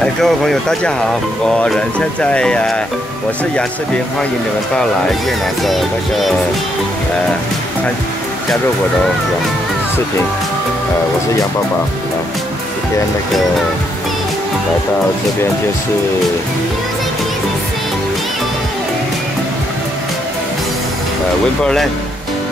哎，各位朋友，大家好！我人现在呃，我是杨世平，欢迎你们到来越南的那个呃，看加入我的网视频。呃，我是杨爸爸啊，今天那个来到这边就是呃 w i m b l e l a n d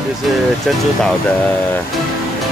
就是珍珠岛的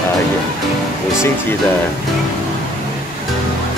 呃五星级的。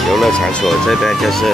游乐场所这边就是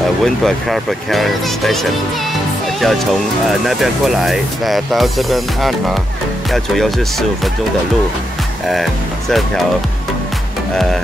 呃 w i n d w a r Car Care Station，呃就要从呃那边过来，呃到这边岸哈，要左右是十五分钟的路，呃这条呃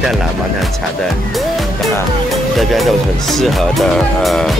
电缆蛮很长的，啊这边都很适合的呃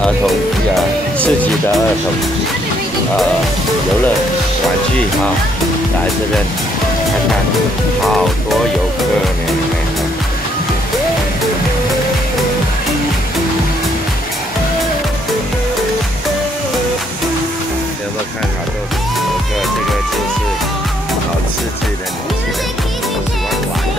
儿童呀刺激的儿童呃游乐玩具啊，来这边看看，好多游客呢。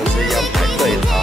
就是要排队的啊。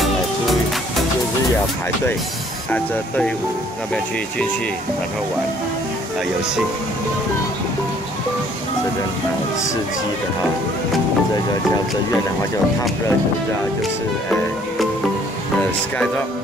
呃，注意就是要排队，按着队伍那边去进去，然后玩啊游戏。这边蛮刺激的哈，这个叫做越南话叫 Top Road，就是呃。Skydrop. 越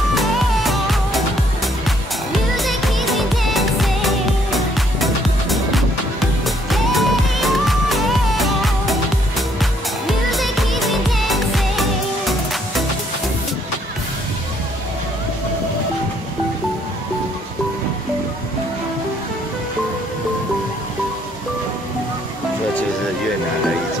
南的一家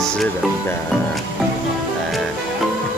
私人的呃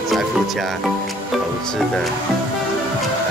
财富家投资的呃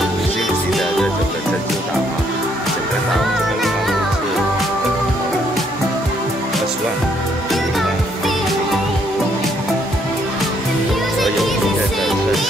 五星级的这种的珍珠岛啊，整个岛这个房子是二十万，所有一切的设施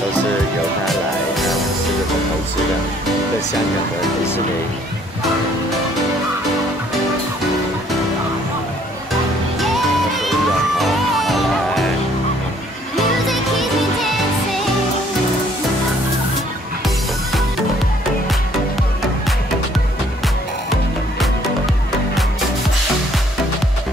都是由他来啊私人投资的，在香港的迪士尼。